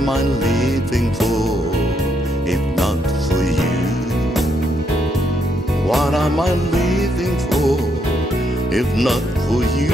am I living for if not for you? What am I living for if not for you?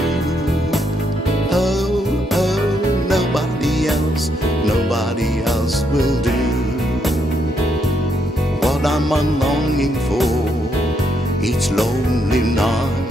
Oh, oh, nobody else, nobody else will do. What am I longing for each lonely night?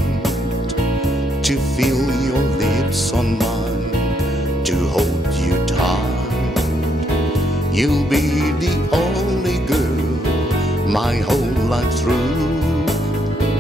You'll be the only girl my whole life through.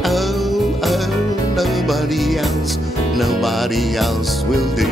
Oh, oh, nobody else, nobody else will do.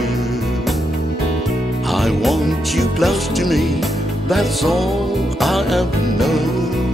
I want you close to me, that's all I ever know.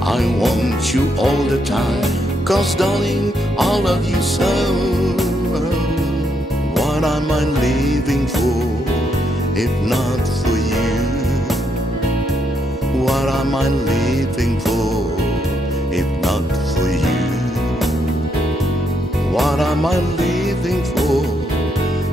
I want you all the time, cause darling, I love you so. What am I living for if not am I living for if not for you? What am I living for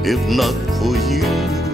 if not for you?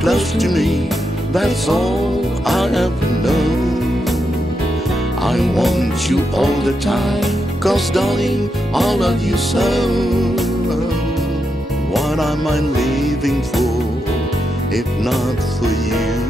Close to me, that's all I ever know. I want you all the time, cause darling, I love you so. What am I living for if not for you?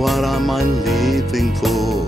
What am I living for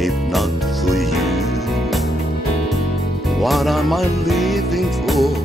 if not for you? What am I living for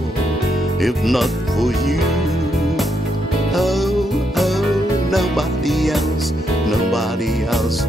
if not for you?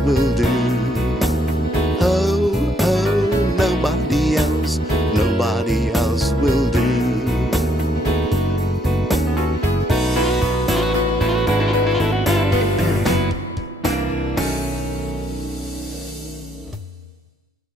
Oh,